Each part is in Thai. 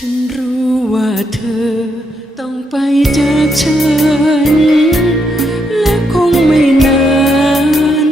ฉันรู้ว่าเธอต้องไปจากฉัน และคงไม่นาน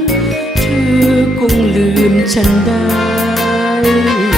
เธอคงลืมฉันได้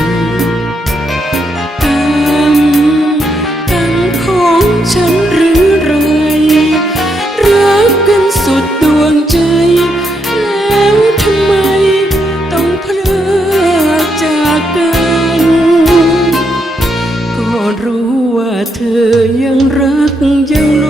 ว่าเธอยังรักยังหล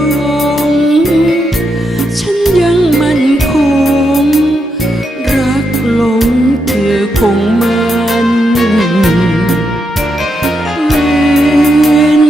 ง ฉันยังมั่นคง รักหลงเธอคงมันเวร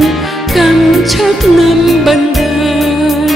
กรรชักนำบันดาล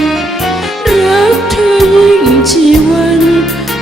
รักเธอยิ่งชีวัน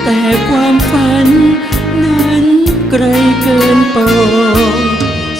แต่ความฝัน นั้นไกลเกินปอง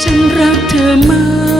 ฉันรักเธอมาก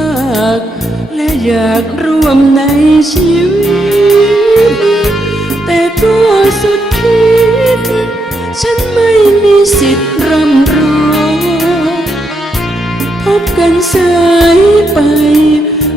และอยากร่วมในชีวิต แต่ก็สุดคิด ฉันไม่มีสิทธิ์รำร้องพบกันสายไป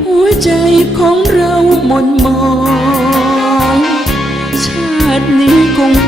หัวใจของเราหม่นมอง ชาตินี้คง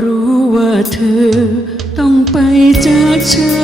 รู้ว่าเธอต้องไปจากฉัน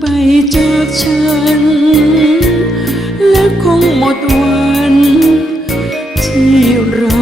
ไปจากฉัน และคงหมดวัน ที่เรา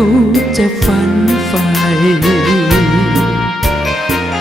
จะฝันใฝ่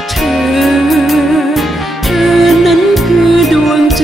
เธอ เธอนั้นคือดวงใจ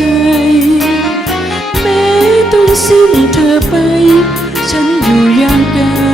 แม้ต้องสิ้นเธอไป ฉันอยู่อย่างกา